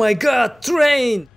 my god, train!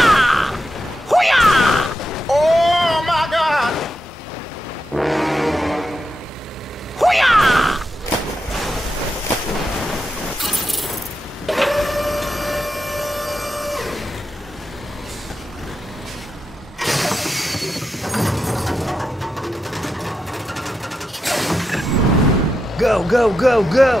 Go, go, go!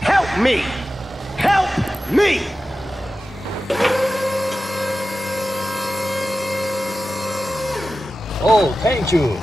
Help me! Help me! Oh, thank you.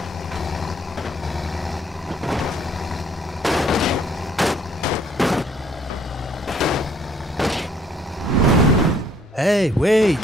Hey, wait!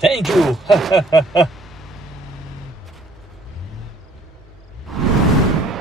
Thank you.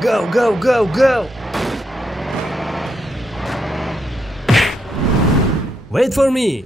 Go, go, go, go! Wait for me!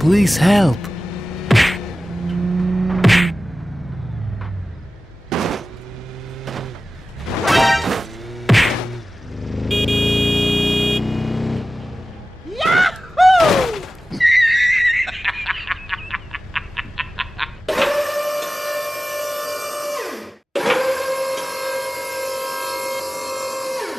Please help!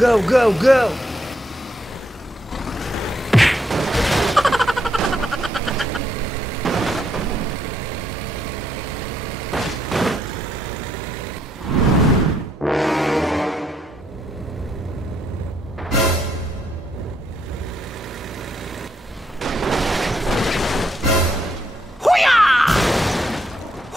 Go, go, go, go!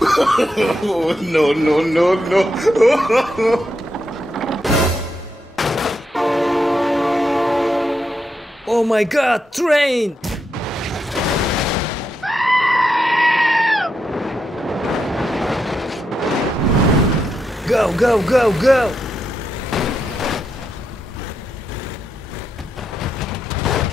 Oh no no no no! my god, train! Go, go, go, go!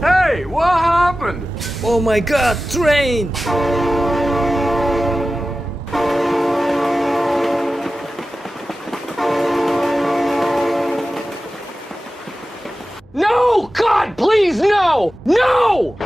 Hey, what happened? Oh my god, train! No! God, please, no! No!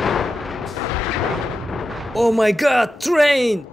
Oh my god, train!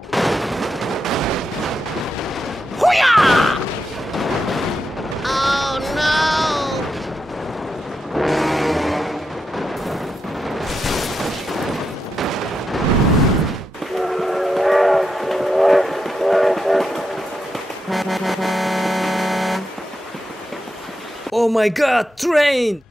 Oh, oh my god, train!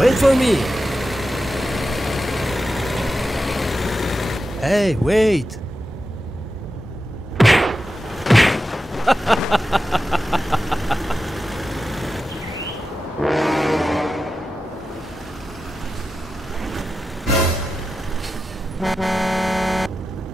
Wait for me! Hey, wait!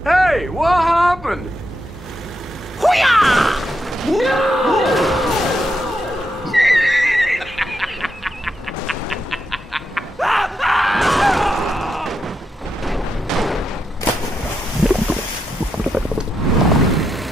Hey, what happened?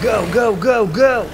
Go, go, go, go!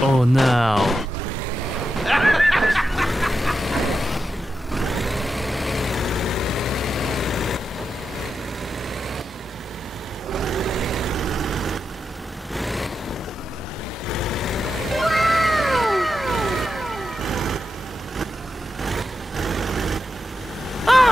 Oh no.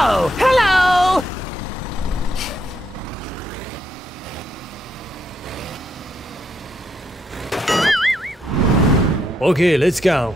Oh, hello! Okay, let's go.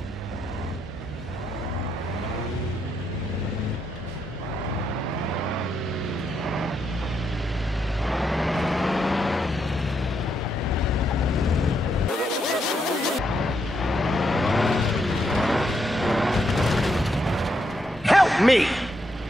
Help me!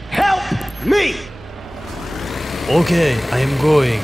Help me! Okay, I am going.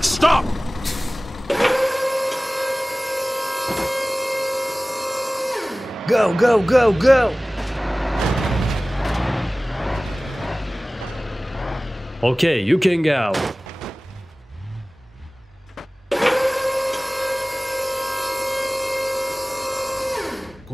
Stop! Go, go, go, go! Okay, you can go.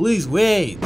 Please wait.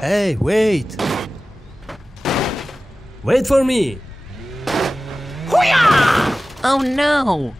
Hey, wait. Wait for me. Oh no!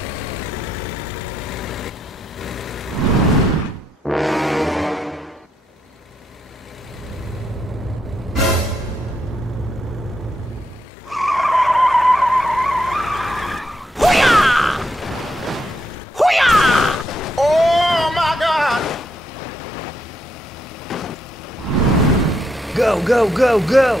Go, go, go,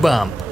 go!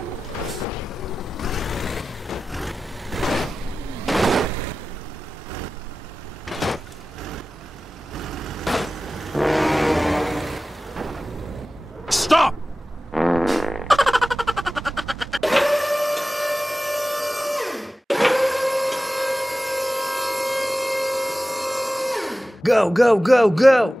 Go, go, go, go!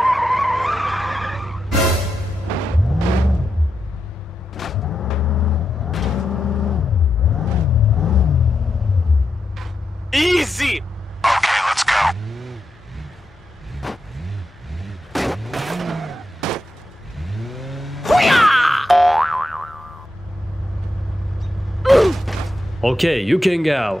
Okay, you can go.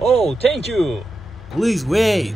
Oh, thank you. Please wait.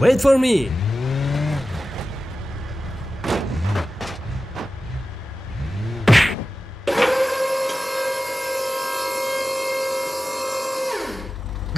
Wait for me.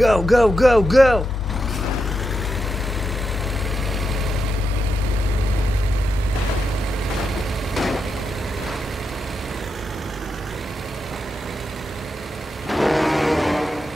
Go, go, go, go!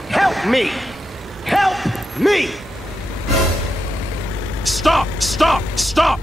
Help me! Help me! Stop! Stop! Stop!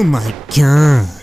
Oh my god!